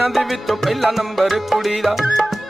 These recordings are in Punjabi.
ਕੁੜੀਆਂ ਦੇ ਵਿੱਚੋਂ ਪਹਿਲਾ ਨੰਬਰ ਕੁੜੀ ਦਾ।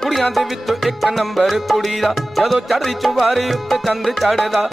ਕੁੜੀਆਂ ਦੇ ਵਿੱਚੋਂ ਇੱਕ ਨੰਬਰ ਕੁੜੀ ਦਾ। ਜਦੋਂ ਚੜ੍ਹਦੀ ਚੁਬਾਰੇ ਉੱਤੇ ਚੰਦ ਚੜਦਾ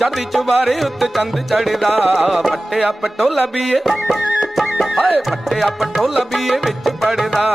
ਚੜ੍ਹਦੀ ਚੁਬਾਰੇ ਉੱਤੇ ਚੰਦ ਚੜਦਾ ਪੱਟਿਆ ਪਟੋਲਾ ਬੀਏ। ਹਾਏ ਪੱਟਿਆ ਪਟੋਲਾ ਬੀਏ ਵਿੱਚ ਪੜਦਾ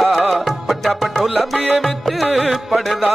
ਪੱਟਾ ਪਟੋਲਾ ਬੀਏ ਵਿੱਚ ਪੜਦਾ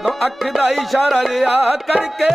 ਜਦੋਂ ਅੱਖ ਦਾ ਇਸ਼ਾਰਾ ਜਿਆ ਕਰਕੇ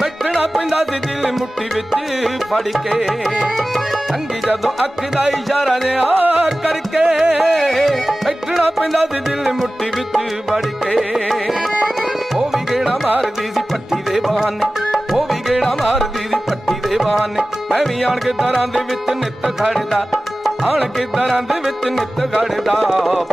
ਬੈਠਣਾ ਪੈਂਦਾ ਸੀ ਦਿਲ ਮੁੱਠੀ ਵਿੱਚ ਫੜ ਕੇ। ਲੰਗੀ ਜਦੋਂ ਅੱਖ ਦਾ ਇਸ਼ਾਰਾ ਜਿਆ ਕਰਕੇ ਬੈਠਣਾ ਪੈਂਦਾ ਸੀ ਦਿਲ ਮੁੱਠੀ ਵਿੱਚ ਵੜ ਕੇ। ਉਹ ਵੀ ਗੇੜਾ ਮਾਰਦੀ ਸੀ ਪੱਟੀ ਦੇ ਬਹਾਨੇ, ਉਹ ਵੀ ਗੇੜਾ ਮਾਰਦੀ ਸੀ ਪੱਟੀ ਦੇ ਬਹਾਨੇ। ਮੈਂ ਵੀ ਆਣ ਕੇ ਦਰਾਂ ਦੇ ਵਿੱਚ ਨਿੱਤ ਖੜਦਾ, ਆਣ ਕੇ ਦਰਾਂ ਦੇ ਵਿੱਚ ਨਿੱਤ ਖੜਦਾ।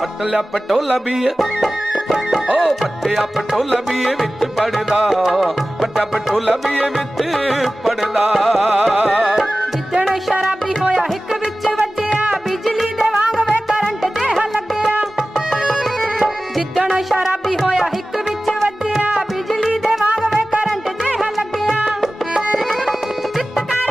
ਪੱਟ ਲਿਆ ਪਟੋਲਾ ਵੀ ਏ ਓ ਪੱਟਿਆ ਵਿੱਚ ਪੜਦਾ ਵੱਡਾ ਪਟੋਲਾ ਵੀ ਵਿੱਚ ਪੜਦਾ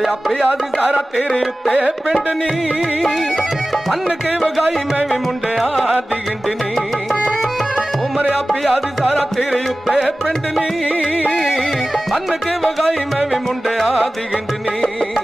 ਮਰਿਆ ਪਿਆ ਸੀ ਸਾਰਾ ਤੇਰੇ ਉੱਤੇ ਪਿੰਡ ਨੀ। ਬੰਨ ਕੇ ਵਗਾਈ ਮੈਂ ਵੀ ਮੁੰਡਿਆਂ ਦੀ ਗਿੰਡਨੀ ਉਹ ਪਿਆ ਸੀ ਸਾਰਾ ਤੇਰੇ ਉੱਤੇ ਪਿੰਡ ਨੀ। ਬੰਨ ਕੇ ਵਗਾਈ ਮੈਂ ਵੀ ਮੁੰਡਿਆਂ ਦੀ ਗਿੰਡਨੀ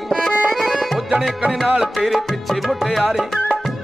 ਉਹ ਜਣੇ ਕਣੇ ਨਾਲ ਤੇਰੇ ਪਿੱਛੇ ਮੁਟਿਆਰੇ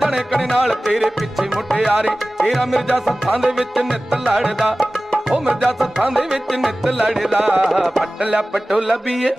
ਜਣੇ ਕਣੇ ਨਾਲ ਤੇਰੇ ਪਿੱਛੇ ਮੁਟਿਆਰੇ ਤੇਰਾ ਮਿਰਜ਼ਾ ਸੱਥਾਂ ਦੇ ਵਿੱਚ ਨਿੱਤ ਲੜਦਾ। ਉਹ ਮਿਰਜ਼ਾ ਸੱਥਾਂ ਦੇ ਵਿੱਚ ਨਿੱਤ ਲੜਦਾ। ਪੱਟ ਲਿਆ ਪਟੋਲਾ ਬੀਏ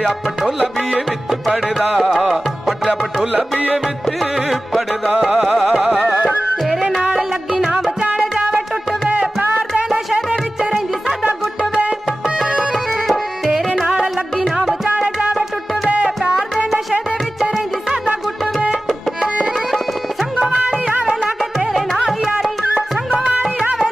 ਪੱਟਿਆ ਪਟੋਲਾ ਵੀ ਵਿੱਚ ਪੜਦਾ ਪੱਟਿਆ ਪਟੋਲਾ ਵੀ ਇਹ ਵਿੱਚ ਪੜਦਾ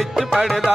ਵਿੱਚ ਪੜਦਾ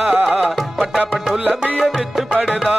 ਪਟਾ ਪਟੋਲਾ ਵੀ ਵਿੱਚ ਪੜਦਾ